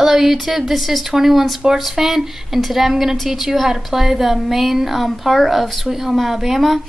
Hello YouTube, this is 21 Sports Fan, and today I'm going to teach you how to play the main um, part of Sweet Home Alabama.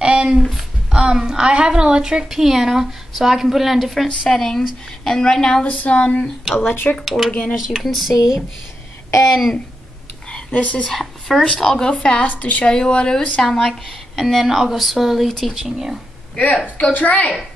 And um, I have an electric piano, so I can put it on different settings. And right now this is on electric organ, as you can see. And this is, first I'll go fast to show you what it would sound like, and then I'll go slowly teaching you. Yeah, let's go Trey.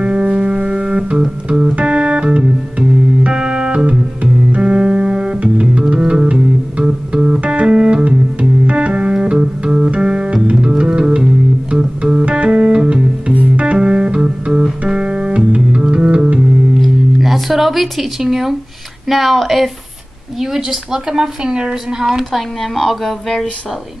That's what I'll be teaching you. Now, if you would just look at my fingers and how I'm playing them, I'll go very slowly.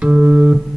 And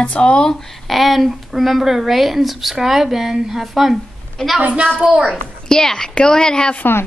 that's all. And remember to rate and subscribe and have fun. And that was not boring. Yeah, go ahead, have fun.